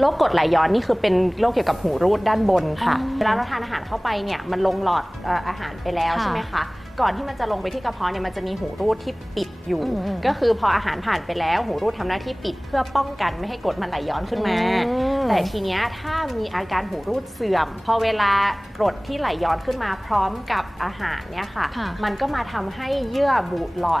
โรคกรดไหลย้อนนี่คือเป็นโรคเกี่ยวกับหูรูดด้านบนค่ะอ๋อเวลาเราทานอาหารเข้าไปเนี่ยมันลงหลอดเอ่ออาหารไปแล้วค่ะ ใช่ไหมคะ ก่อนที่มันจะลงไปที่กระเพาะเนี่ยมันจะมีหูรูดที่ปิดอยู่อืมอืมก็คือพออาหารผ่านไปแล้ว หูรูดทำหน้าที่ปิดเพื่อป้องกันไม่ให้กรดมันไหลย้อนขึ้นมาอืมแต่ทีเนี้ยถ้ามีอาการหูรูดเสื่อม พอเวลากรดที่ไหลย้อนขึ้นมาพร้อมกับอาหารเนี่ยค่ะค่ะมันก็มาทำให้เยื่อบุหลอ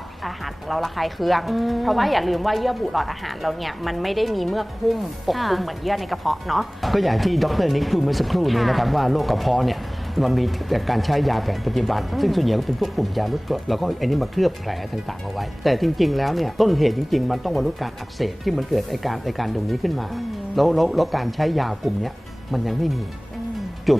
ดอาหารของเราระคายเคืองอืมเพราะว่าอย่าลืมว่าเยื่อบุหลอดอาหารเราเนี่ยมันไม่ได้มีเมือกหุ้มปกคลุมค่ะเหมือนเยื่อในกระเพาะเนาะก็อย่างที่ดรนิกพูดเมื่อสักครู่นี้ค่ะนะครับว่าโรคกระเพาะเนี่ย มันมีแต่การใช้ยาแผนปัจจุบัน ซึ่งส่วนใหญ่ก็เป็นพวกกลุ่มยาลดกรดเราก็อันนี้มาเคลือบแผลต่างๆเอาไว้ แต่จริง ๆ แล้วเนี่ยต้นเหตุจริง ๆ มันต้องมาลดการอักเสบที่มันเกิดไอการไอการตรงนี้ขึ้นมาอืมแล้วแล้วแล้วการใช้ยากลุ่มเนี้ยมันยังไม่มีอืมจน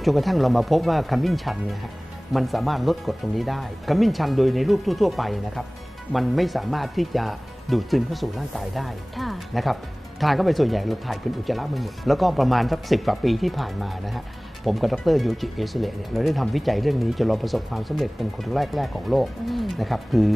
จนกระทั่งเรามาพบว่าขมิ้นชันเนี่ยฮะมันสามารถลดกรดตรงนี้ได้ขมิ้นชันโดยในรูปทั่ว ๆ ไปนะครับมันไม่สามารถที่จะดูดซึมเข้าสู่ร่างกายได้ค่ะนะครับทานเข้าไปส่วนใหญ่เราถ่ายเป็นอุจจาระไปหมด แล้วก็ประมาณสักสิกว่าปีที่ผ่านมานะฮะ ผมกับดรยูจิเอสเลเนี่ยเราได้ทำวิจัยเรื่องนี้จนเราประสบความสำเร็จเป็นคนแรกๆของโลกอืมนะครับคือ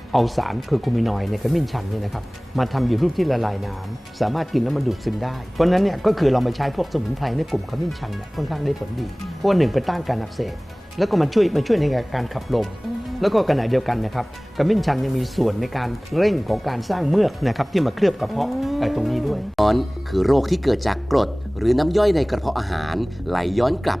เอาสารคือคูมินอยด์ในขมิ้นชันเนี่ยนะครับมาทำอยู่รูปที่ละลายน้ำสามารถกินแล้วมันดูดซึมได้ เพราะฉะนั้นเนี่ยก็คือเรามาใช้พวกสมุนไพรในกลุ่มขมิ้นชันเนี่ยค่อนข้างได้ผลดี เพราะว่าหนึ่งเป็นต้านการอักเสบแล้วก็มันช่วยมันช่วยในการขับลมอืม แล้วก็ขณะเดียวกันนะครับขมิ้นชันยังมีส่วนในการเร่งของการสร้างเมือกนะครับที่มาเคลือบกระเพาะอืมไอ้ตรงนี้ด้วยย้อนคือโรคที่เกิดจากกรด หรือน้ำย่อยในกระเพาะอาหาร ไหลย้อนกลับ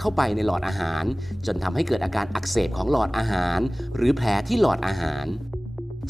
เข้าไปในหลอดอาหาร จนทำให้เกิดอาการอักเสบของหลอดอาหาร หรือแผลที่หลอดอาหาร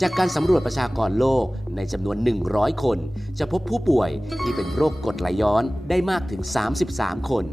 จากการสำรวจประชากรโลกในจำนวน 100 คน จะพบผู้ป่วยที่เป็นโรคกรดไหลย้อนได้มากถึง 33 คน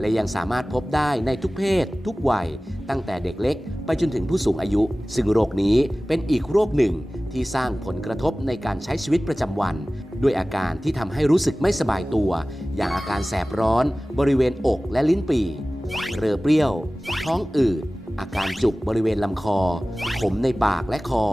และยังสามารถพบได้ในทุกเพศ ทุกวัย ตั้งแต่เด็กเล็ก ไปจนถึงผู้สูงอายุ ซึ่งโรคนี้เป็นอีกโรคหนึ่ง ที่สร้างผลกระทบในการใช้ชีวิตประจำวัน ด้วยอาการที่ทำให้รู้สึกไม่สบายตัว อย่างอาการแสบร้อน บริเวณอกและลิ้นปี่ เรอเปรี้ยว ท้องอืดอาการจุกบริเวณลำคอ ขมในปากและคอ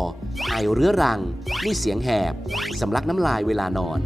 ไอเรื้อรัง มีเสียงแหบ สำลักน้ำลายเวลานอน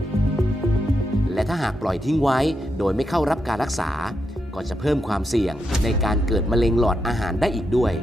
และถ้าหากปล่อยทิ้งไว้ โดยไม่เข้ารับการรักษา ก็จะเพิ่มความเสี่ยงในการเกิดมะเร็งหลอดอาหารได้อีกด้วย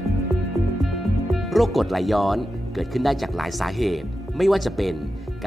โรคกรดไหลย้อนเกิดขึ้นได้จากหลายสาเหตุ ไม่ว่าจะเป็น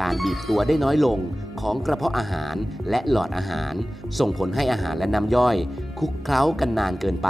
การบีบตัวได้น้อยลงของกระเพาะอาหารและหลอดอาหาร ส่งผลให้อาหารและน้ำย่อย คุกเคล้ากันนานเกินไป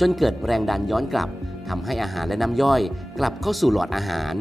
จนเกิดแรงดันย้อนกลับทำให้อาหารและน้ำย่อย กลับเข้าสู่หลอดอาหาร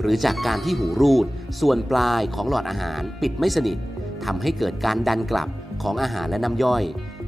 หรือจากการที่หูรูด ส่วนปลายของหลอดอาหารปิดไม่สนิททำให้เกิดการดันกลับของอาหารและน้ำย่อย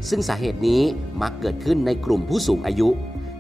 ซึ่งสาเหตุนี้มักเกิดขึ้นในกลุ่มผู้สูงอายุ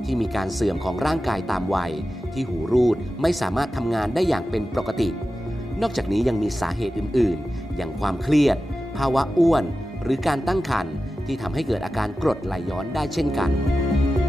ที่มีการเสื่อมของร่างกายตามวัย ที่หูรูดไม่สามารถทำงานได้อย่างเป็นปกติ นอกจากนี้ยังมีสาเหตุอื่นๆ อย่างความเครียด ภาวะอ้วน หรือการตั้งครรภ์ที่ทำให้เกิดอาการกรดไหลย้อนได้เช่นกัน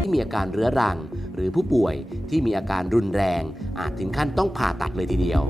ที่มีอาการเรื้อรัง หรือผู้ป่วยที่มีอาการรุนแรง อาจถึงขั้นต้องผ่าตัดเลยทีเดียว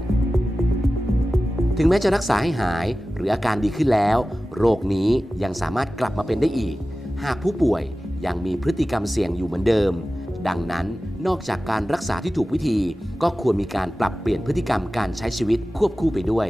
ถึงแม้จะรักษาให้หาย หรืออาการดีขึ้นแล้ว โรคนี้ยังสามารถกลับมาเป็นได้อีก หากผู้ป่วยยังมีพฤติกรรมเสี่ยงอยู่เหมือนเดิม ดังนั้นนอกจากการรักษาที่ถูกวิธี ก็ควรมีการปรับเปลี่ยนพฤติกรรมการใช้ชีวิตควบคู่ไปด้วย